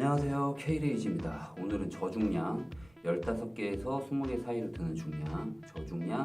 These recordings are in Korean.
안녕하세요. K레이즈입니다. 오늘은 저중량 15개에서 20개 사이로 드는 중량, 저중량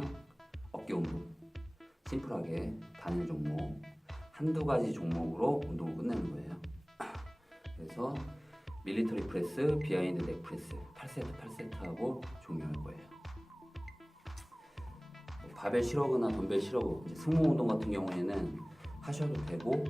어깨 운동 심플하게 단일 종목 한두 가지 종목으로 운동을 끝내는 거예요. 그래서 밀리터리 프레스, 비하인드 넥 프레스 8세트 8세트 하고 종료할 거예요. 뭐 바벨 실어거나 덤벨 이제 승모 운동 같은 경우에는 하셔도 되고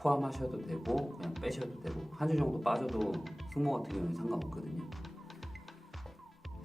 포함하셔도 되고 그냥 빼셔도 되고 한 주 정도 빠져도 승모 같은 경우는 상관없거든요.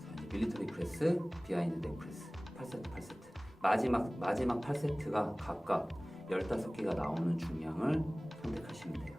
그래서 이제 밀리터리 프레스, 비하인드 넥 프레스 8세트 8세트 마지막 마지막 8세트가 각각 15개가 나오는 중량을 선택하시면 돼요.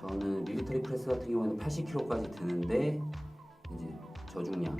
저는 밀리터리 프레스 같은 경우에는 80kg까지 드는데 이제 저중량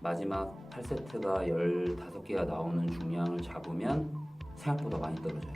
마지막 8세트가 15개가 나오는 중량을 잡으면 생각보다 많이 떨어져요.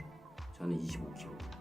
저는 25kg.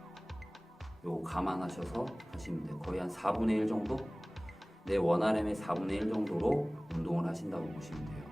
요거 감안하셔서 하시면 돼요. 거의 한 4분의 1 정도? 내 원RM의 4분의 1 정도로 운동을 하신다고 보시면 돼요.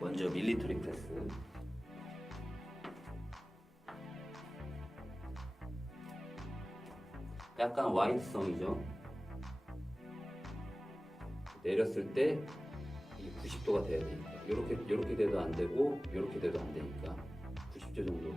먼저 밀리터리 프레스. 약간 와이드성이죠. 내렸을 때 이게 90도가 돼야 되니까 이렇게 이렇게 돼도 안 되고 이렇게 돼도 안 되니까 90도 정도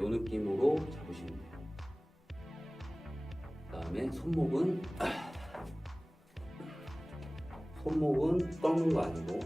요 느낌으로 잡으시면 돼요. 그 다음에 손목은 손목은 꺾는 거 아니고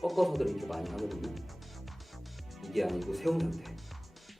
꺾어서들 이렇게 많이 하거든요. 이게 아니고 세운 상태.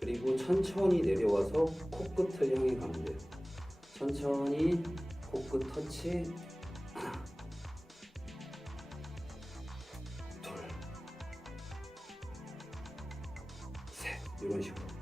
그리고 천천히 내려와서 코끝을 향해 가면 돼요. 천천히 코끝 터치. 둘, 셋 이런 식으로.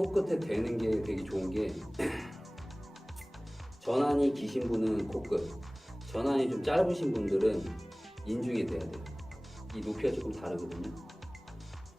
코끝에 대는 게 되게 좋은 게 전환이 기신 분은 코끝, 전환이 좀 짧으신 분들은 인중에 대야 돼요. 이 높이가 조금 다르거든요.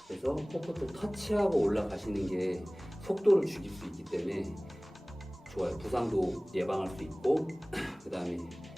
그래서 코끝을 터치하고 올라가시는 게 속도를 죽일 수 있기 때문에 좋아요. 부상도 예방할 수 있고 그 다음에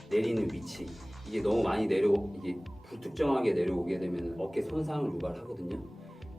내리는 위치 이게 너무 많이 내려 이게 불특정하게 내려오게 되면 어깨 손상을 유발하거든요.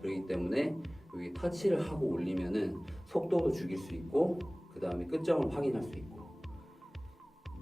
그렇기 때문에 여기 터치를 하고 올리면은 속도도 죽일 수 있고 그 다음에 끝점을 확인할 수 있고.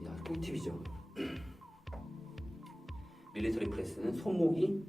야 꿀팁이죠. 밀리터리 프레스는 손목이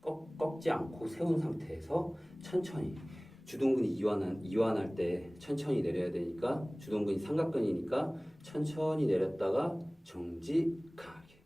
꺾, 꺾지 않고 세운 상태에서 천천히 주동근이 이완한, 이완할 때 천천히 내려야 되니까 주동근이 삼각근이니까 천천히 내렸다가 정직하게.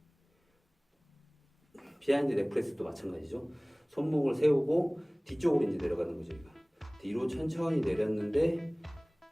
비하인드 넥프레스도 마찬가지죠 손목을 세우고 뒤쪽으로 이제 내려가는 거죠 이거 뒤로 천천히 내렸는데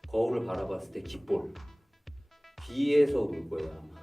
거울을 바라봤을 때 깃볼. 뒤에서 놀 거예요 아마.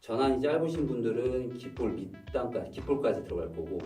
전환이 짧으신 분들은 깃볼 밑단까지 깃볼까지 들어갈 거고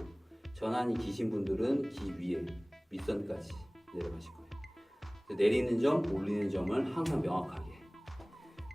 전환이 기신 분들은 기 위에 밑선까지 내려가실 거예요. 내리는 점, 올리는 점을 항상 명확하게.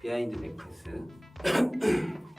비하인드 넥프레스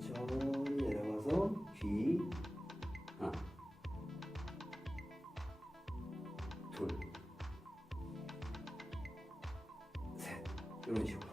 천천히 내려가서 귀 하나 둘. 셋. 이런 식으로.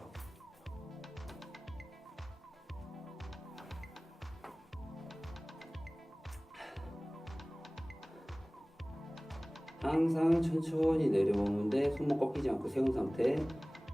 항상 천천히 내려오는데 손목 꺾이지 않고 세운 상태.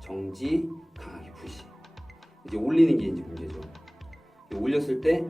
정지 강하게 푸시. 이제 올리는 게 이제 문제죠 올렸을 때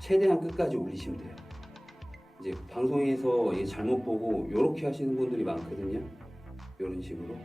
최대한 끝까지 올리시면 돼요 이제 방송에서 잘못 보고 이렇게 하시는 분들이 많거든요 이런 식으로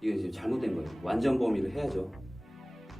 이건 지금 잘못된 거예요. 완전 범위를 해야죠.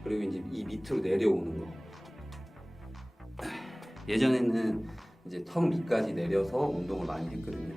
그리고 이제 이 밑으로 내려오는 거. 예전에는 이제 턱 밑까지 내려서 운동을 많이 했거든요.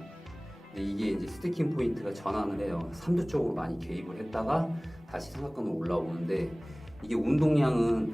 근데 이게 이제 스티킹 포인트가 전환을 해요. 삼두 쪽으로 많이 개입을 했다가 다시 삼각근으로 올라오는데 이게 운동량은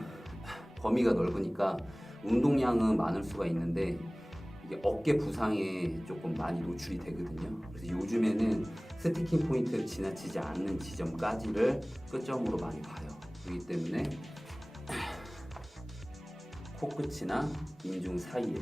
범위가 넓으니까 운동량은 많을 수가 있는데 이게 어깨 부상에 조금 많이 노출이 되거든요. 그래서 요즘에는 스티킹 포인트를 지나치지 않는 지점까지를 끝점으로 많이 봐요. 그렇기 때문에 코끝이나 인중 사이에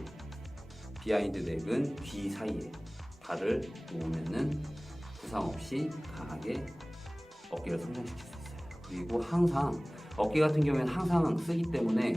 비하인드 넥은 귀 사이에 발을 놓으면은 부상 없이 강하게 어깨를 성장시킬 수 있어요. 그리고 항상 어깨 같은 경우에는 항상 쓰기 때문에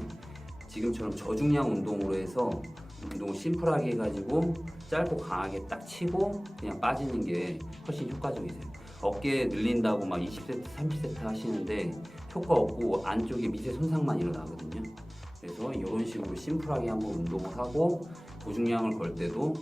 지금처럼 저중량 운동으로 해서 운동을 심플하게 해가지고 짧고 강하게 딱 치고 그냥 빠지는 게 훨씬 효과적이세요. 어깨 늘린다고 막 20세트, 30세트 하시는데 효과 없고 안쪽에 밑에 손상만 일어나거든요. 그래서 이런 식으로 심플하게 한번 운동을 하고 고중량을 걸 때도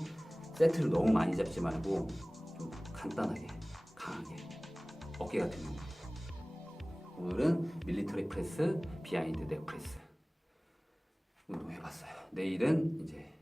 세트를 너무 많이 잡지 말고 좀 간단하게 강하게 어깨 같은 경우 오늘은 밀리터리 프레스 비하인드 넥 프레스 운동 해봤어요. 내일은 이제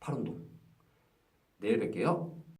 팔 운동. 내일 뵐게요